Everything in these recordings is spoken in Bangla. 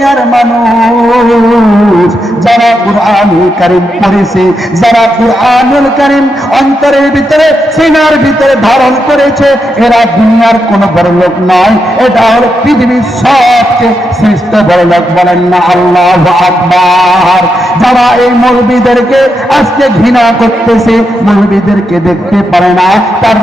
দুনিয়ার মানুষ। যারা কুরআনুল কারিম পড়েছে, যারা কুরআনুল কারিম অন্তরের ভিতরে, সিনার ভিতরে ধারণ করেছে, এরা দুনিয়ার কোনো বড় লোক নয়। এটা হল পৃথিবীর সবচেয়ে শ্রেষ্ঠ বড় লোক বলেন না, আল্লাহ আকবার। যারা এই মৌলবীদেরকে আজকে ঘৃণা করতেছে, মৌলবীদেরকে দেখতে পারে না। তার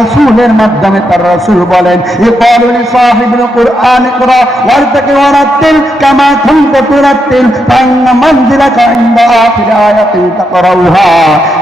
রসুলের মাধ্যমে তার রসুল বলেন এ কলুলি সাহিবুল কোরআন করা ওয়ার্তাকে ওয়ারাত্তিল কামা কুনতা তুরাত্তিল ফাইন্না মানজিলাকা ইনদা আখির আয়াতিন তাকরাউহা।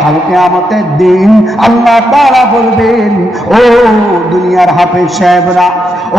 কাল কিয়ামতের দিন আল্লাহ তাআলা বলবেন, ও দুনিয়ার হাফেজ সাহেবরা,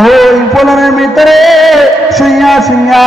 ওই পোলারের ভিতরে শুইয়া শুইয়া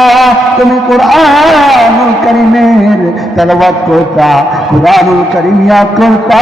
তুমি কোরআনুল কারীমের তেলাওয়াত করতা, কোরআনুল কারীম ইয়াদ করতা,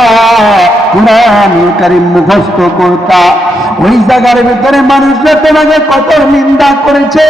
কোরআনুল কারীম মুখস্থ করতা। ওই জায়গার ভিতরে মানুষরা তোমাকে কত নিন্দা করেছে,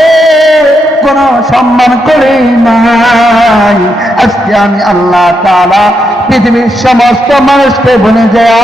কোন সম্মান করে নাই। আজকে আমি আল্লাহ তাআলা পৃথিবীর সমস্ত মানুষকে বলে দেয়া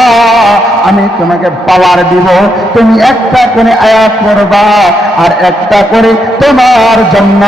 আমি তোমাকে পাওয়ার দিব। তুমি একটা করে আয়াত করবা আর একটা করে তোমার জন্য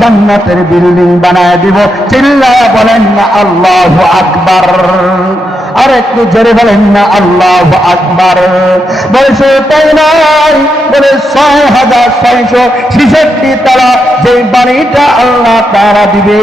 জান্নাতের বিল্ডিং বানায় দিব। চিল্লা বলেন আল্লাহ আকবার। আর একটু জোরে বলেন না, আল্লাহ আকবার। বলছে তাই নাই, বলে ছয় হাজার ছয়শো ছেষট্টি তারা যে বাড়িটা আল্লাহ তারা দিবে,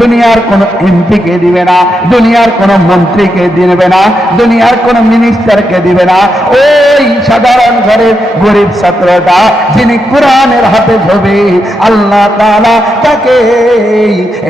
দুনিয়ার কোন এমপিকে দিবে না, দুনিয়ার কোন মন্ত্রীকে দিবে না, দুনিয়ার কোন মিনিস্টারকে দিবে না। ওই সাধারণ ঘরের গরিব ছাত্রটা যিনি কোরআনের হাতে হবে আল্লাহ তাআলা তাকে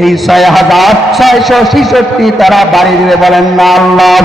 এই ছয় হাজার ছয়শো ছেষট্টি তারা বাড়ি দিবে, বলেন না, আল্লাহ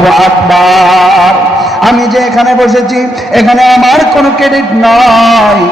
আমি যে এখানে বসেছি, এখানে আমার কোনো ক্রেডিট নয়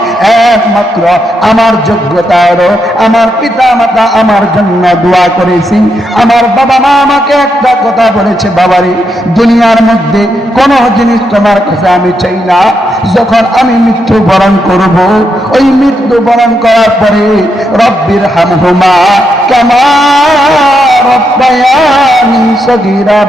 একমাত্র আমার যোগ্যতারও আমার পিতা মাতা আমার জন্য দোয়া করেছি। আমার বাবা মা আমাকে একটা কথা বলেছে, বাবারি, দুনিয়ার মধ্যে কোনো জিনিস তোমার কাছে আমি চাই না। যখন আমি মৃত্যু বরণ করব, ওই মৃত্যু বরণ করার পরে রব্বির হামহুমা কামা রব্বায়ানি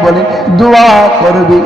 বলে দোয়া করবি।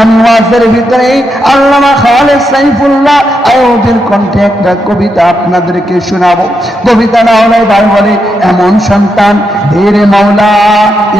আমি ওয়াজের ভিতরে আল্লামা খালেদ সাইফুল্লাহ আয়োদের কণ্ঠে একটা কবিতা আপনাদেরকে শোনাবো। কবিতা না হলে ভাই বলে, এমন সন্তান দে রে মাওলা,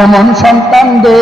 এমন সন্তান দে।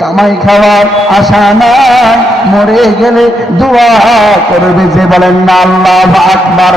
কামাই খাওয়ার আশা নাই, মরে গেলে দোয়া করবে যে বলেন না আল্লাহ আকবার।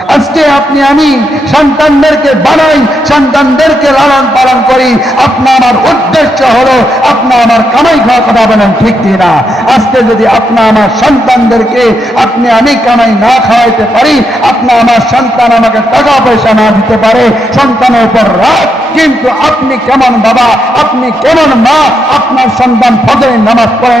আজকে আপনি, আমি সন্তানদেরকে বানাই, সন্তানদেরকে লালন পালন করি। আপনার আমার উদ্দেশ্য হলো, আপনার আমার কামাই খাওয়া কথা বলেন, ঠিক না আজকে যদি আপনার আমার সন্তানদেরকে আপনি, আমি কামাই না খাওয়াইতে পারি, আপনার আমার সন্তান আমাকে টাকা পয়সা না দিতে পারে, সন্তানের উপর রাগ কিন্তু আপনি কেমন বাবা? আপনি কেমন মা? আপনার সন্তান ফজরের নামাজ পড়ে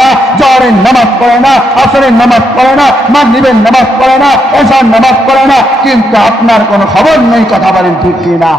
না, জহরের নামাজ পড়ে না, আসরের নামাজ পড়ে না, মাগরিবের নামাজ পড়ে না এসার নামাজ পড়ে না, কিন্তু আপনার কোনো খবর নেই কথা বলেন ঠিক কি না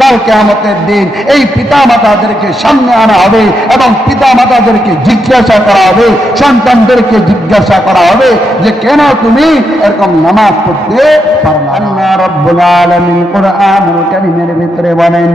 কালকে আমাদের দিন এই পিতা মাতাদেরকে সামনে আনা হবে এবং পিতা মাতাদেরকে জিজ্ঞাসা করা হবে, সন্তানদেরকে জিজ্ঞাসা করা হবে যে, কেন তুমি এরকম নামাজ পড়তে পারো না? রব্বুল আলামিন কোরআনুল কারীমের ভিতরে বলেন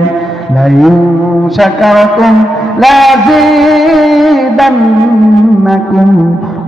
লাইন শাকারতুম লাযিদান্নাকুম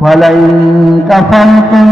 ওয়া লাইন কাফারতুম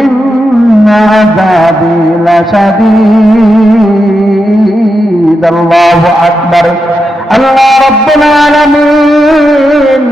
ইন্না আযাবি লাশাদীদ। আল্লাহু আল্লাহ রাব্বুল আলামিন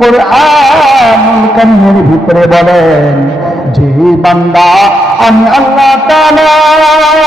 কোরআনুল কারীমের ভিতরে বলেন, যে বান্দা, আমি আল্লাহ তাআলার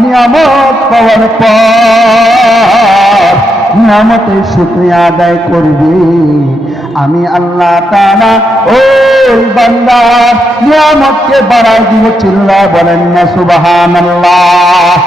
নিয়ামত পাওয়ার পর নিয়ামতের শুকরিয়া আদায় করবে। আমি আল্লাহ তাআলা ওই বান্দার নিয়ামতকে বাড়াই দিয়ে চিল্লা বলেন না, সুবহানাল্লাহ।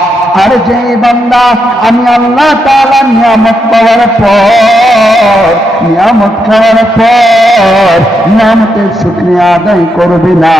আর যে বান্দা, আমি আল্লাহ তাআলা নিয়ামত পাওয়ার পর, নিয়ামত খাওয়ার পর নিয়ামতের শুকরিয়া আদায় করবে না।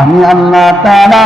আমি আল্লাহ তাআলা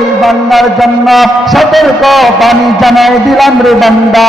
ওই বান্দার জন্য সতর্ক পানি জানাই দিলাম রে বান্দা।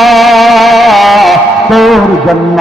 তোর জন্য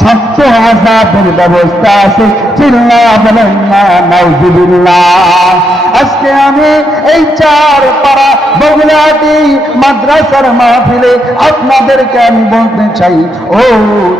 সত্য আজাদের ব্যবস্থা আছে। চিল্লা বলেন, না, নাউজুবিল্লাহ। আজকে আমি এই চার পাড়া বগুড়াটি মাদ্রাসার মাহফিলে আপনাদেরকে আমি বলতে চাই, ও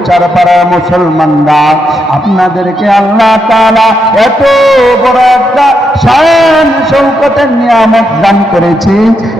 চার পাড়া মুসলমানরা, আপনাদেরকে আল্লাহ তাআলা এত বড় একটা শান শৌকতের নিয়ামত দান করেছে।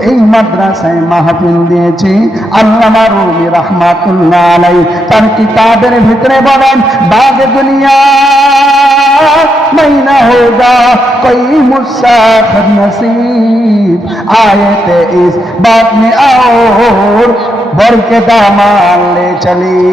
এই মাদ্রাসায় মাহফিল দিয়েছি আল্লাহ রুমি রহমাতুল্লাহ আলাই তার কিতাবের ভিতরে বলেন বাদ দুনিয়া, মাইনা হোগা কই মুসাফর নসিব। আয়তে ইস বাত মে আওর বরকে দামাল চলি।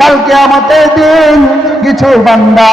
কালকে আমাদের দিন কিছু বান্দা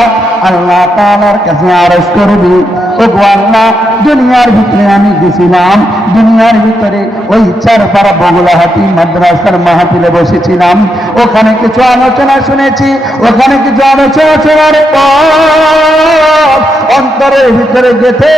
আল্লাহ তাআলার কাছে আরজ করবি। ও আল্লাহ দুনিয়ার ভিতরে আমি গেছিলাম। দুনিয়ার ভিতরে ওই চারপাড়া বগুলাহাটি মাদ্রাসার মাহফিলে বসেছিলাম। ওখানে কিছু আলোচনা শুনেছি, ওখানে কিছু আলোচনা শোনার পর অন্তরের ভিতরে গেথে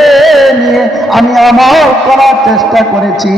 নিয়ে আমি আমল করার চেষ্টা করেছি।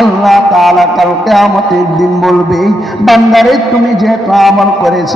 আল্লাহ তাআলা কালকে আমাদের দিন বলবে, বান্দারে, তুমি যেহেতু আমল করেছ,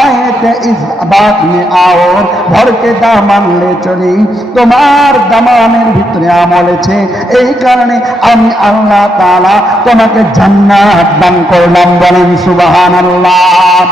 আয়েতে ইস বাত মে আওর, ভরকে দামান লে চলি। তোমার দামানের ভিতরে আমল আছে। এই কারণে আমি আল্লাহ তাআলা তোমাকে জান্নাত দান করলাম বলেন, সুবহানাল্লাহ।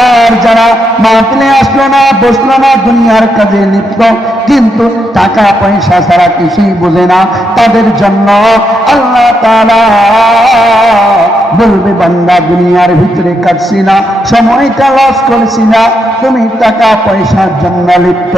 আর যারা মাহফিলে আসলো না, বসল না, দুনিয়ার কাজে লিপ্ত, কিন্তু টাকা পয়সা ছাড়া কিছুই বোঝে না, তাদের জন্য আল্লাহ বলবে, বান্দা, দুনিয়ার ভিতরে কাটছি না, সময়টা লস করছি না। তুমি টাকা পয়সার জন্য লিপ্ত।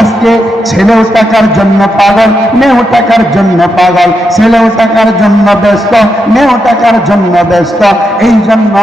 আজকে ছেলেও টাকার জন্য পাগল, মেয়েও টাকার জন্য পাগল। ছেলেও টাকার জন্য ব্যস্ত, মেয়েও টাকার জন্য ব্যস্ত। এই জন্য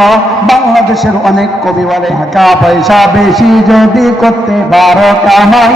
বাংলাদেশের অনেক কবি বলে, টাকা পয়সা বেশি যদি করতে পারো কামাই,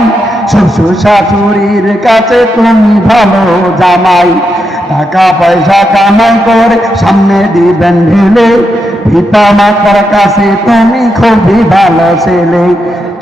শ্বশুর শাশুড়ির কাছে তুমি ভালো জামাই। টাকা পয়সা কামাই করে সামনে দিবেন ঢেলে পিতা মাতার কাছে তুমি খুবই ভালো ছেলে।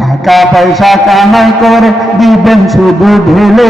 টাকা পয়সা কামাই করে দিবেন শুধু ঢেলে।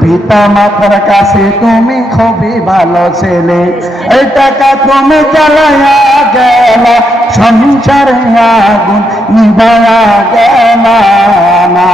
পিতা মাতার কাছে তুমি খুবই ভালো ছেলে। এই টাকা তুমি জ্বালায়া গেল, সংসারে আগুন নিভায়া গেল না।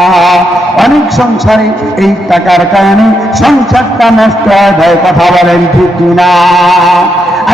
অনেক সংসারে এই টাকার কারণে সংসারটা নষ্ট হয়ে কথা বলেন ঠিক কিনা?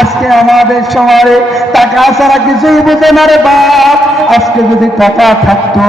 আজকে আমাদের শহরে টাকা ছাড়া কিছুই বুঝে না রে বাপ। আজকে যদি টাকা থাকতো,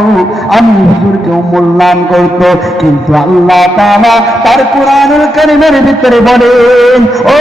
আমি হুজুরকেও মূল্যায়ন করত। কিন্তু আল্লাহ তাআলা তার কোরআনুল কারিমের ভিতরে বলেন, ও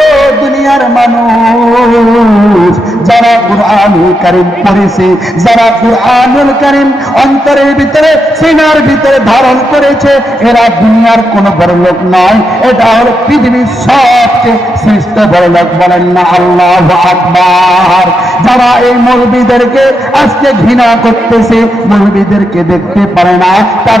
দুনিয়ার মানুষ যারা কোরআনুল কারীম পড়েছে, যারা কোরআনুল কারীম অন্তরের ভিতরে, সিনার ভিতরে ধারণ করেছে, এরা দুনিয়ার কোন বড় লোক নয়। এটা হলো পৃথিবীর সবচেয়ে শ্রেষ্ঠ বড় লোক বলেন না, আল্লাহ আকবার। যারা এই মৌলবীদেরকে আজকে ঘৃণা করতেছে মৌলবীদেরকে দেখতে পারে না তার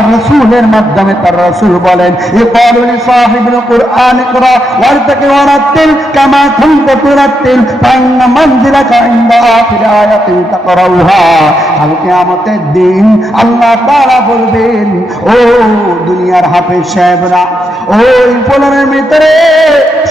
রসুলের মাধ্যমে তার রসুল বলেন এ কলুলি সাহিবুল কোরআন করা ওয়ার্তাকে ওয়ারাত্তিল কামা কুনতা তুরাত্তিল ফাইন্না মানজিলাকা ইনদা আখির আয়াতিন তাকরাউহা কাল কিয়ামতের দিন আল্লাহ তাআলা বলবেন, ও দুনিয়ার হাফেজ সাহেবরা, ওই পোলারের ভিতরে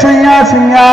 শুইয়া শুইয়া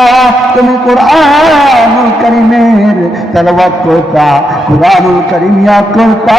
তুমি কোরআনুল কারীমের তেলাওয়াত করতা, কোরআনুল কারীম ইয়াদ করতা,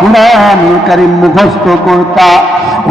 কোরআনুল কারীম মুখস্থ করতা।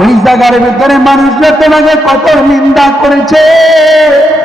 ওই জায়গার ভিতরে মানুষরা তোমাকে কত নিন্দা করেছে,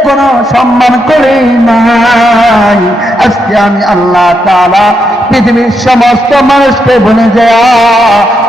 কোন সম্মান করে নাই। আজকে আমি আল্লাহ তাআলা পৃথিবীর সমস্ত মানুষকে বলে যায়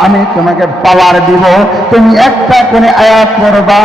আমি তোমাকে পাওয়ার দিব। তুমি একটা করে আয়াত করবা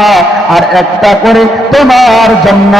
আর একটা করে তোমার জন্য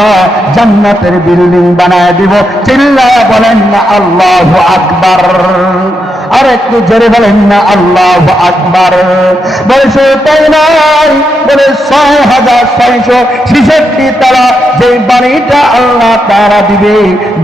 জান্নাতের বিল্ডিং বানায় দিব। চিল্লা বলেন না, আল্লাহ আকবার। আর একটু বলেন না, আল্লাহ আকবার। বলছে তাই নাই। বলে, ছয় হাজার ছয়শো ছিষট্টি তারা যে বাড়িটা আল্লাহ তারা দিবে,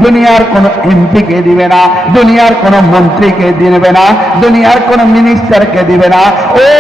দুনিয়ার কোন এমপিকে দিবে না, দুনিয়ার কোন মন্ত্রীকে দিবে না, দুনিয়ার কোন মিনিস্টারকে দিবে না। ওই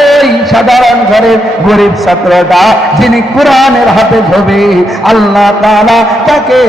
সাধারণ ঘরের গরিব ছাত্রটা যিনি কোরআনের হাতে হবে, আল্লাহ তালা তাকে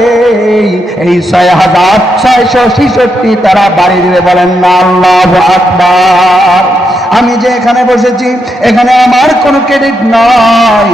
এই ছয় হাজার ছয়শো ছিষট্টি তারা বাড়ি দিবে বলেন না, আল্লাহ আকবার। আমি যে এখানে বসেছি, এখানে আমার কোনো ক্রেডিট নয়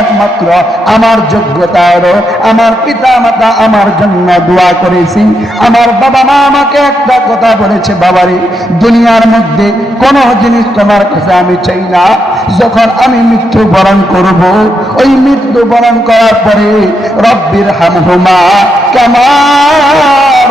একমাত্র আমার যোগ্যতারও আমার পিতা মাতা আমার জন্য দোয়া করেছি। আমার বাবা মা আমাকে একটা কথা বলেছে, বাবারে, দুনিয়ার মধ্যে কোনো জিনিস তোমার কাছে আমি চাই না। যখন আমি মৃত্যু বরণ করব, ওই মৃত্যু বরণ করার পরে রব্বির হামহুমা কেমা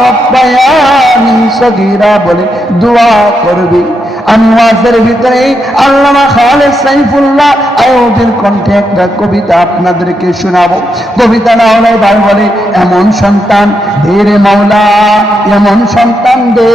রব্বায়ানি সগীরা বলে দোয়া করবি। আমি ওয়াজের ভিতরে আল্লামা সাইফুল্লাহ আয়োজের কণ্ঠে একটা কবিতা আপনাদেরকে শোনাবো। কবিতা না হলে বলে, এমন সন্তান ধীরে মাওলা, এমন সন্তান দে।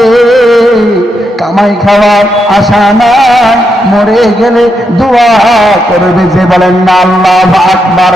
কামাই খাওয়ার আশা নাই মরে গেলে দোয়া করবে যে বলেন না আল্লাহ আকবার।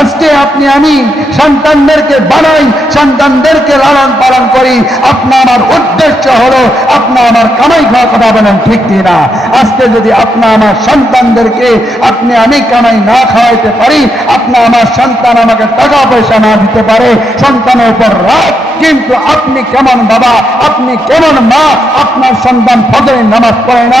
আজকে আপনি, আমি সন্তানদেরকে বানাই, সন্তানদেরকে লালন পালন করি। আপনার আমার উদ্দেশ্য হলো, আপনার আমার কামাই খাওয়া কথা বলেন, ঠিক কিনা? আজকে যদি আপনার আমার সন্তানদেরকে আপনি, আমি কামাই না খাওয়াইতে পারি, আপনার আমার সন্তান আমাকে টাকা পয়সা না দিতে পারে, সন্তানের উপর রাগ, কিন্তু আপনি কেমন বাবা, আপনি কেমন মা, আপনার সন্তান ফজরের নামাজ পড়ে না,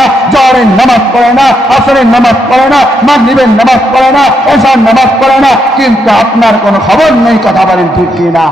জহরের নামাজ পড়ে না, আসরের নামাজ পড়ে না, মাগরিবের নামাজ পড়ে না এসার নামাজ পড়ে না, কিন্তু আপনার কোনো খবর নেই, কথা বলেন ঠিক কি না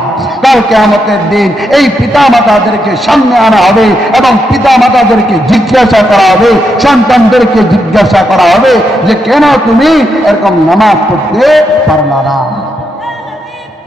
কালকে আমাদের দিন এই পিতা মাতাদেরকে সামনে আনা হবে এবং পিতা মাতাদেরকে জিজ্ঞাসা করা হবে, সন্তানদেরকে জিজ্ঞাসা করা হবে যে, কেন তুমি এরকম নামাজ পড়তে পারলা না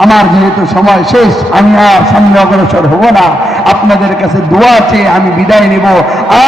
আমার যেহেতু সময় শেষ, আমি আর সামনে অগ্রসর হব না। আপনাদের কাছে দোয়া চেয়ে আমি বিদায় নিব।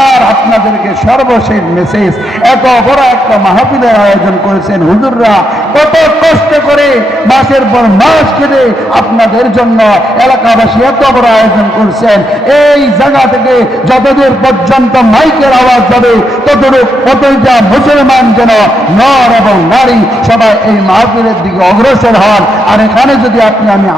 আর আপনাদেরকে সর্বশেষ মেসেজ এত বড় একটা মাহফিলের আয়োজন করেছেন হুজুররা। কত কষ্ট করে মাসের পর মাস কেটে আপনাদের জন্য এলাকাবাসী এত বড় আয়োজন করছেন। এই জায়গা থেকে যতদূর পর্যন্ত মাইকের আওয়াজ যাবে ততটুক প্রতিটা মুসলমান যেন নর এবং নারী সবাই এই মাহফিলের দিকে অগ্রসর হন। আর এখানে যদি আপনি, আমি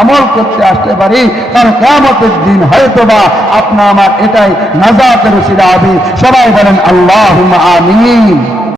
আমল করতে আসতে পারি কারণ কেমতের দিন হয়তো বা আপনার আমার এটাই নাজাতের উচিত হবে সবাই বলেন আল্লাহ আমিন।